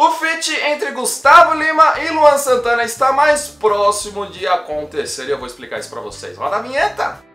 O feat entre Gustavo Lima e Luan Santana está mais próximo de acontecer e eu vou explicar isso pra vocês. Roda a vinheta!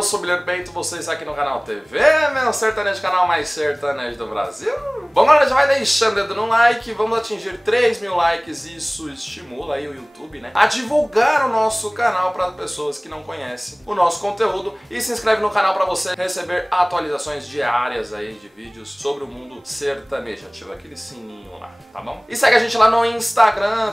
Eu sou o Guilherme Bento, vocês aqui no canal TV, meu sertanejo, canal mais sertanejo do Brasil. Bom, galera, já vai deixando o dedo no like, vamos atingir 3 mil likes, isso estimula aí o YouTube, né, a divulgar o nosso canal para pessoas que não conhecem o nosso conteúdo e se inscreve no canal para você receber atualizações diárias aí de vídeos sobre o mundo sertanejo. Ativa aquele sininho lá, tá bom? E segue a gente lá no Instagram,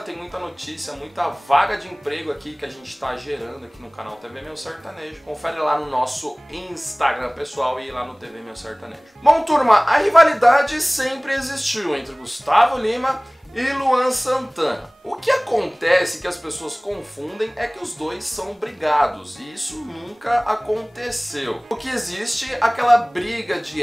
tem muita notícia, muita vaga de emprego aqui que a gente está gerando aqui no canal TV Meu Sertanejo. Confere lá no nosso Instagram pessoal e lá no TV Meu Sertanejo. Bom, turma, a rivalidade sempre existiu entre Gustavo Lima e Luan Santana. O que acontece que as pessoas confundem é que os dois são brigados e isso nunca aconteceu. O que existe é aquela briga de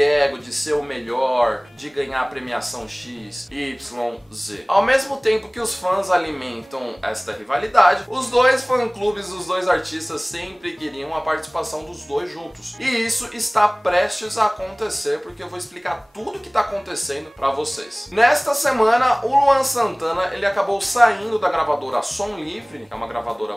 ego, de ser o melhor, de ganhar a premiação X, Y, Z. Ao mesmo tempo que os fãs alimentam esta rivalidade, os dois fã-clubes dos dois artistas sempre queriam a participação dos dois juntos. E isso está prestes a acontecer porque eu vou explicar tudo o que está acontecendo para vocês. Nesta semana, o Luan Santana ele acabou saindo da gravadora Som Livre, que é uma gravadora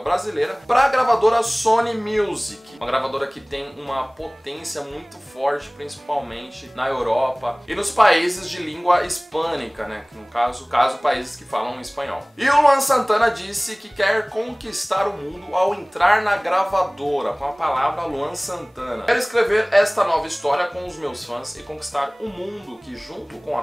brasileira, para a gravadora Sony Music, uma gravadora que tem uma potência muito forte, principalmente na Europa e nos países de língua hispânica, né? No caso, caso países que falam espanhol. E o Luan Santana disse que quer conquistar o mundo ao entrar na gravadora, com a palavra Luan Santana. Quero escrever esta nova história com os meus fãs e conquistar o mundo que, junto com a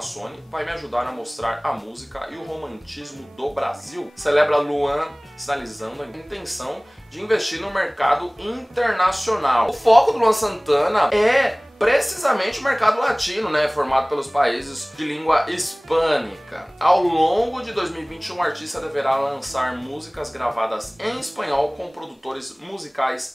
Sony, vai me ajudar a mostrar a música e o romantismo do Brasil. Celebra Luan sinalizando a intenção de investir no mercado internacional. O foco do Luan Santana é precisamente o mercado latino, né, formado pelos países de língua hispânica. Ao longo de 2021, o artista deverá lançar músicas gravadas em espanhol com produtores musicais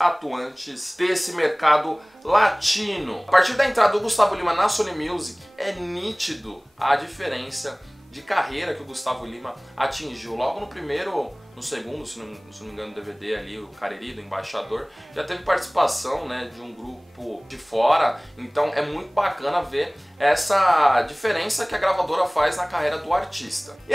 atuantes desse mercado latino. A partir da entrada do Gustavo Lima na Sony Music, é nítido a diferença de carreira que o Gustavo Lima atingiu. Logo no primeiro, no segundo, se não, se não me engano, DVD ali, o Cariri, do Embaixador, já teve participação né, de um grupo de fora, então é muito bacana ver essa diferença que a gravadora faz na carreira do artista. E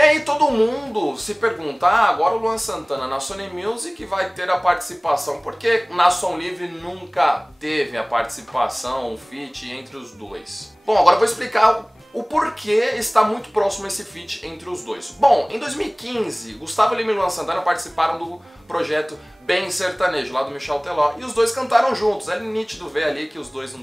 aí todo mundo se pergunta, ah, agora o Luan Santana na Sony Music vai ter a participação, porque na Som Livre nunca teve a participação, um feat entre os dois. Bom, agora eu vou explicar o porquê está muito próximo esse feat entre os dois. Bom, em 2015, Gustavo Lima e Luan Santana participaram do projeto Bem Sertanejo, lá do Michel Teló, e os dois cantaram juntos. É nítido ver ali que os dois não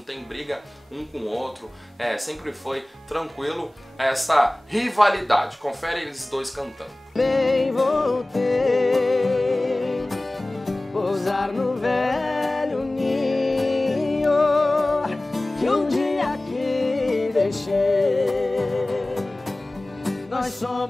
tem briga um com o outro, é, sempre foi tranquilo essa rivalidade. Confere eles dois cantando. Bem, voltei,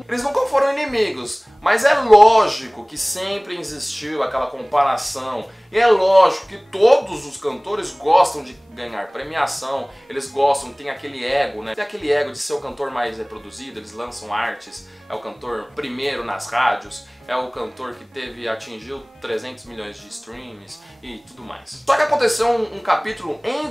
Eles nunca foram inimigos, mas é lógico que sempre existiu aquela comparação. E é lógico que todos os cantores gostam de ganhar premiação, eles gostam, tem aquele ego, né? Tem aquele ego de ser o cantor mais reproduzido, eles lançam artes, é o cantor primeiro nas rádios, é o cantor que teve atingiu 300 milhões de streams e tudo mais. Só que aconteceu um, um, capítulo em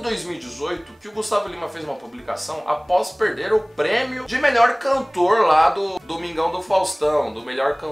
2018 que o Gustavo Lima fez uma publicação após perder o prêmio de melhor cantor lá do Domingão do Faustão, do melhor cantor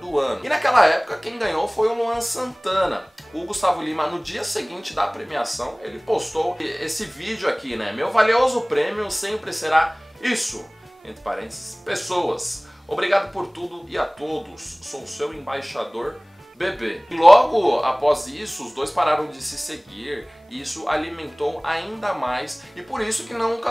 do ano. E naquela época quem ganhou foi o Luan Santana. O Gustavo Lima, no dia seguinte da premiação, ele postou esse vídeo aqui, né? Meu valioso prêmio sempre será isso, entre parênteses, pessoas. Obrigado por tudo e a todos. Sou seu embaixador bebê. Logo após isso, os dois pararam de se seguir e isso alimentou ainda mais e por isso que nunca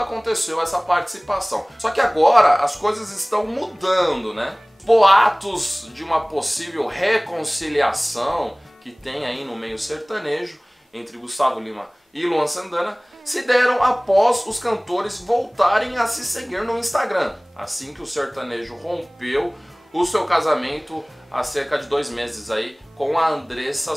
aconteceu essa participação. Só que agora as coisas estão mudando, né? Boatos de uma possível reconciliação que tem aí no meio sertanejo entre Gustavo Lima e Luan Santana se deram após os cantores voltarem a se seguir no Instagram, assim que o sertanejo rompeu o seu casamento há cerca de dois meses aí com a Andressa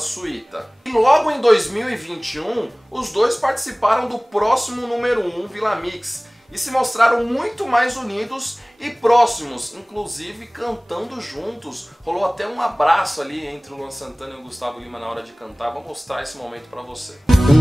Suíta. E logo em 2021, os dois participaram do próximo número 1 um, Vila Mix, e se mostraram muito mais unidos e próximos, inclusive cantando juntos. Rolou até um abraço ali entre o Luan Santana e o Gustavo Lima na hora de cantar. Vou mostrar esse momento para você.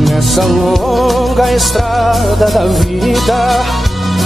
Nessa longa estrada da vida,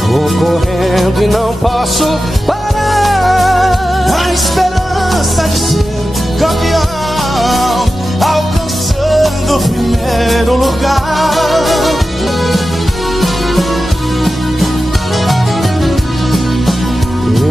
vou correndo e não posso parar.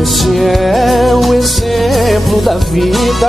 Esse é o exemplo da vida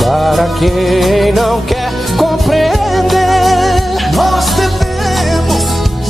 para quem não quer compreender. Nós devemos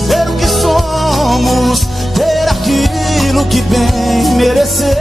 ser o que somos, ter aquilo que bem merecer.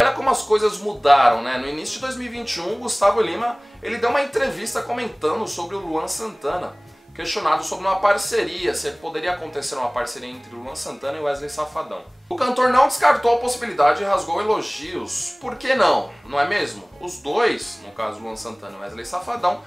Olha como as coisas mudaram, né? No início de 2021, o Gustavo Lima ele deu uma entrevista comentando sobre o Luan Santana, questionado sobre uma parceria, se poderia acontecer uma parceria entre Luan Santana e Wesley Safadão. O cantor não descartou a possibilidade e rasgou elogios. Por que não? Não é mesmo? Os dois, no caso Luan Santana e Wesley Safadão,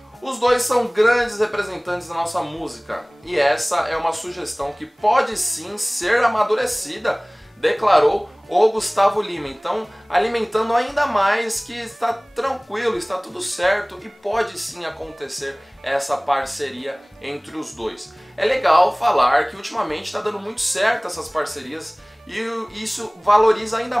os dois são grandes representantes da nossa música. E essa é uma sugestão que pode sim ser amadurecida, declarou o Gustavo Lima. Então, alimentando ainda mais que está tranquilo, está tudo certo e pode sim acontecer essa parceria entre os dois. É legal falar que ultimamente está dando muito certo essas parcerias e isso valoriza ainda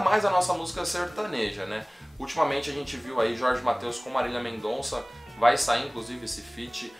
mais a nossa música sertaneja, né? Ultimamente a gente viu aí Jorge Mateus com Marília Mendonça, vai sair inclusive esse feat.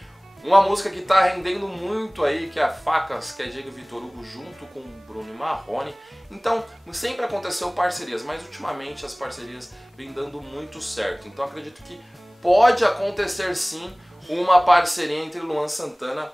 Uma música que está rendendo muito aí, que é a Facas, que é Diego Vitor Hugo junto com Bruno Marrone. Então, sempre aconteceu parcerias, mas ultimamente as parcerias vêm dando muito certo. Então acredito que pode acontecer sim uma parceria entre Luan Santana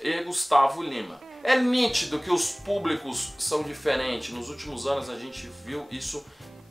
e Gustavo Lima. É nítido que os públicos são diferentes. Nos últimos anos a gente viu isso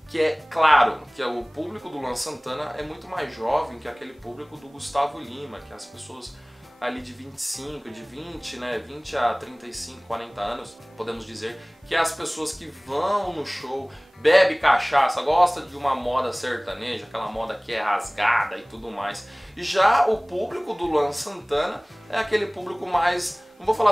que é claro que o público do Luan Santana é muito mais jovem que aquele público do Gustavo Lima, que as pessoas ali de 25, de 20, né, 20 a 35, 40 anos, podemos dizer, que é as pessoas que vão no show, bebe cachaça, gosta de uma moda sertaneja, aquela moda que é rasgada e tudo mais. E já o público do Luan Santana é aquele público mais não vou falar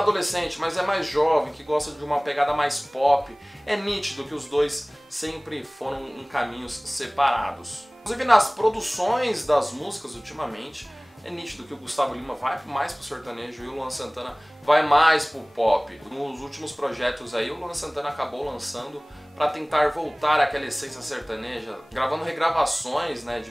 adolescente, mas é mais jovem, que gosta de uma pegada mais pop. É nítido que os dois sempre foram em caminhos separados. Inclusive nas produções das músicas ultimamente, é nítido que o Gustavo Lima vai mais pro sertanejo e o Luan Santana vai mais pro pop. Nos últimos projetos aí, o Luan Santana acabou lançando para tentar voltar àquela essência sertaneja, gravando regravações né, de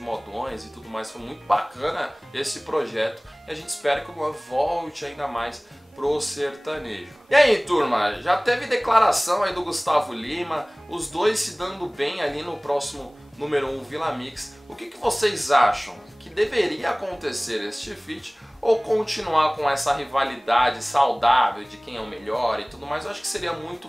modões e tudo mais. Foi muito bacana esse projeto e a gente espera que o Luan volte ainda mais pro sertanejo. E aí, turma, já teve declaração aí do Gustavo Lima, os dois se dando bem ali no próximo número 1 um, Vila Mix. O que, que vocês acham? Que deveria acontecer este feat ou continuar com essa rivalidade saudável de quem é o melhor e tudo mais? Eu acho que seria muito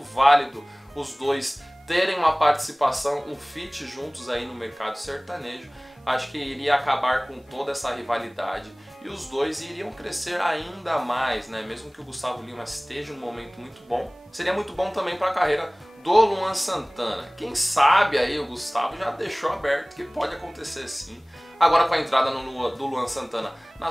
válido os dois terem uma participação, um feat juntos aí no mercado sertanejo. Acho que iria acabar com toda essa rivalidade e os dois iriam crescer ainda mais, né? Mesmo que o Gustavo Lima esteja num momento muito bom, seria muito bom também para a carreira do Luan Santana. Quem sabe aí o Gustavo já deixou aberto que pode acontecer sim. Agora com a entrada no, do Luan Santana na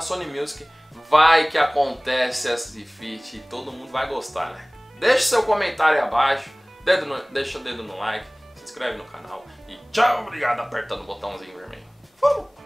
Sony Music, vai que acontece esse feat e todo mundo vai gostar, né? Deixe seu comentário abaixo, dedo no, deixa o dedo no like, se inscreve no canal e tchau, obrigado apertando o botãozinho vermelho. Falou!